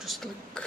just like